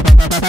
Don't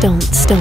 Don't stop,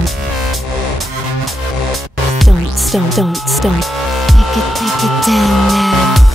don't stop. Don't stop. Take it, take it down now.